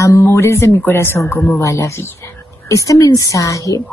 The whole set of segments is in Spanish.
Amores de mi corazón, ¿cómo va la vida? Este mensaje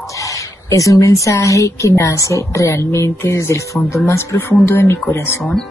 es un mensaje que nace realmente desde el fondo más profundo de mi corazón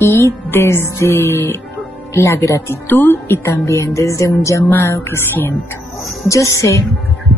y desde la gratitud y también desde un llamado que siento. Yo sé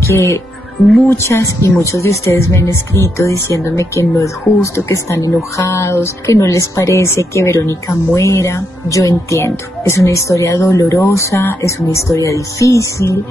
que Muchas y muchos de ustedes me han escrito diciéndome que no es justo, que están enojados, que no les parece que Verónica muera. Yo entiendo, es una historia dolorosa, es una historia difícil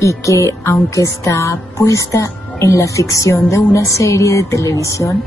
y que aunque está puesta en la ficción de una serie de televisión,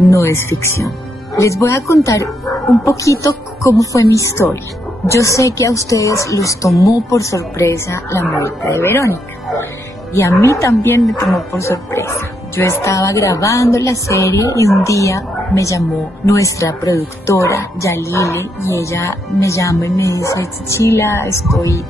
no es ficción. Les voy a contar un poquito cómo fue mi historia. Yo sé que a ustedes los tomó por sorpresa la muerte de Verónica y a mí también me tomó por sorpresa. Yo estaba grabando la serie y un día me llamó nuestra productora Yalile y ella me llama y me dice, Chila, estoy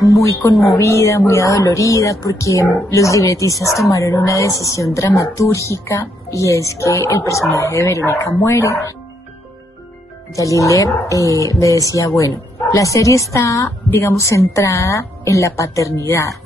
muy conmovida, muy adolorida porque los libretistas tomaron una decisión dramatúrgica y es que el personaje de Verónica muere. Yalile eh, me decía, bueno, la serie está, digamos, centrada en la paternidad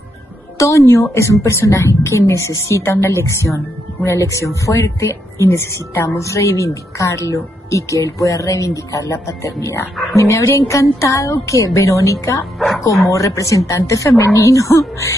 Toño es un personaje que necesita una lección, una lección fuerte y necesitamos reivindicarlo y que él pueda reivindicar la paternidad. A mí me habría encantado que Verónica, como representante femenino,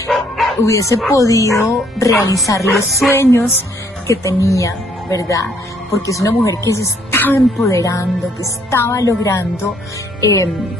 hubiese podido realizar los sueños que tenía, ¿verdad? Porque es una mujer que se estaba empoderando, que estaba logrando eh,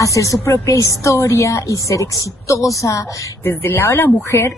hacer su propia historia y ser exitosa desde el lado de la mujer,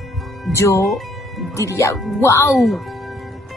yo diría, wow,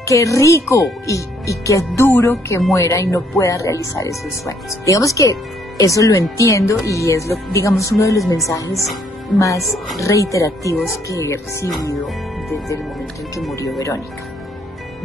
qué rico y, y qué duro que muera y no pueda realizar esos sueños. Digamos que eso lo entiendo y es, lo, digamos, uno de los mensajes más reiterativos que he recibido desde el momento en que murió Verónica.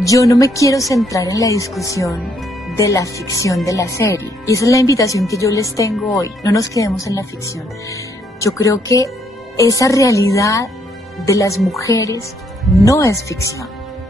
Yo no me quiero centrar en la discusión de la ficción de la serie. Y esa es la invitación que yo les tengo hoy. No nos quedemos en la ficción. Yo creo que esa realidad de las mujeres no es ficción.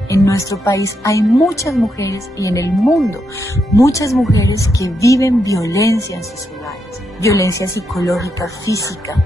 En nuestro país hay muchas mujeres y en el mundo muchas mujeres que viven violencia en sus hogares, violencia psicológica, física.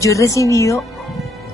Yo he recibido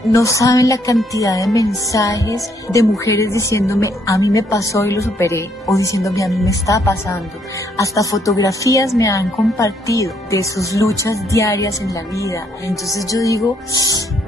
no saben la cantidad de mensajes de mujeres diciéndome a mí me pasó y lo superé o diciéndome a mí me está pasando. Hasta fotografías me han compartido de sus luchas diarias en la vida. Entonces yo digo,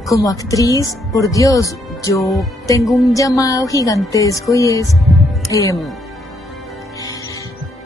como actriz, por Dios, yo tengo un llamado gigantesco y es... Em,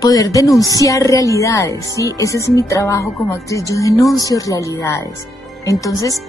poder denunciar realidades, ¿sí? Ese es mi trabajo como actriz, yo denuncio realidades. Entonces,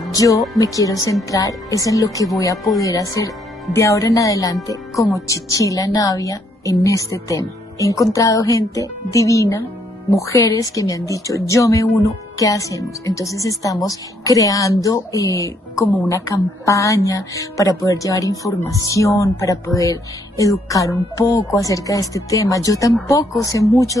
yo me quiero centrar es en lo que voy a poder hacer de ahora en adelante como Chichila Navia en este tema. He encontrado gente divina, mujeres que me han dicho, yo me uno, ¿qué hacemos? Entonces estamos creando eh, como una campaña para poder llevar información, para poder educar un poco acerca de este tema. Yo tampoco sé mucho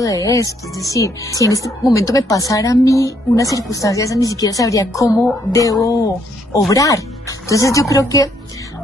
de esto, es decir, si en este momento me pasara a mí una circunstancia esa, ni siquiera sabría cómo debo obrar. Entonces yo creo que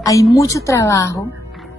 hay mucho trabajo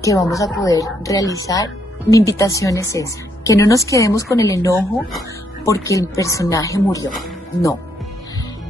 que vamos a poder realizar. Mi invitación es esa, que no nos quedemos con el enojo porque el personaje murió. No.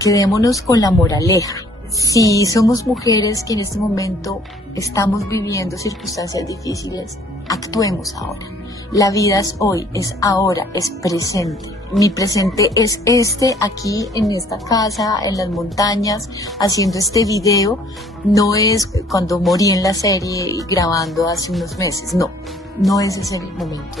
Quedémonos con la moraleja. Si somos mujeres que en este momento estamos viviendo circunstancias difíciles, actuemos ahora. La vida es hoy, es ahora, es presente. Mi presente es este aquí en esta casa, en las montañas, haciendo este video. No es cuando morí en la serie y grabando hace unos meses, no no ese es el momento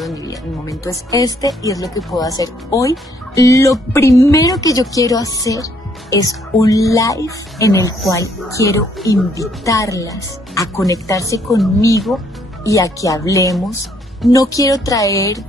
de mi vida, el momento es este y es lo que puedo hacer hoy. Lo primero que yo quiero hacer es un live en el cual quiero invitarlas a conectarse conmigo y a que hablemos. No quiero traer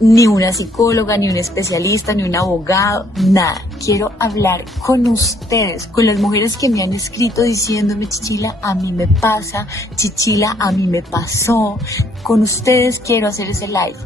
ni una psicóloga, ni un especialista, ni un abogado, nada. Quiero hablar con ustedes, con las mujeres que me han escrito diciéndome, Chichila, a mí me pasa, Chichila, a mí me pasó. Con ustedes quiero hacer ese live.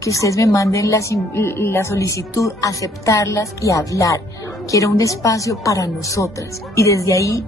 Que ustedes me manden la, la solicitud, aceptarlas y hablar. Quiero un espacio para nosotras. Y desde ahí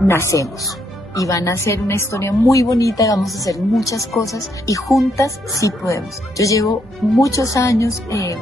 nacemos y van a ser una historia muy bonita, vamos a hacer muchas cosas y juntas sí podemos. Yo llevo muchos años eh,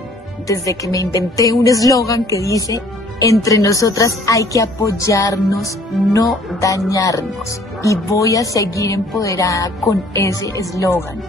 desde que me inventé un eslogan que dice entre nosotras hay que apoyarnos, no dañarnos. Y voy a seguir empoderada con ese eslogan.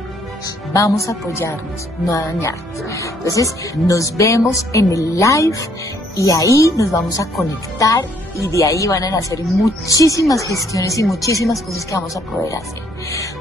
Vamos a apoyarnos, no a dañarnos. Entonces, nos vemos en el live y ahí nos vamos a conectar y de ahí van a nacer muchísimas gestiones y muchísimas cosas que vamos a poder hacer.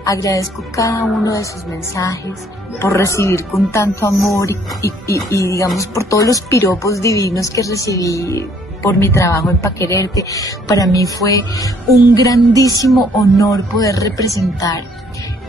Agradezco cada uno de sus mensajes por recibir con tanto amor y, digamos por todos los piropos divinos que recibí por mi trabajo en Paquererte. Para mí fue un grandísimo honor poder representar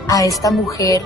a esta mujer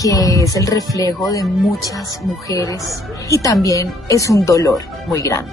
que es el reflejo de muchas mujeres y también es un dolor muy grande.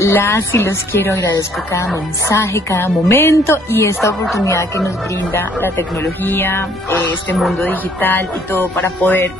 Las y los quiero, agradezco cada mensaje, cada momento y esta oportunidad que nos brinda la tecnología, eh, este mundo digital y todo para poder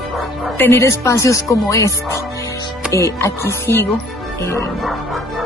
tener espacios como este. Eh, aquí sigo eh,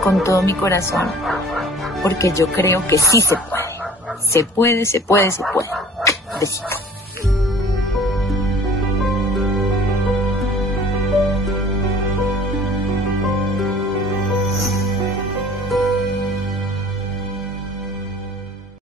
con todo mi corazón porque yo creo que sí se puede. Se puede, se puede, se puede. Besito.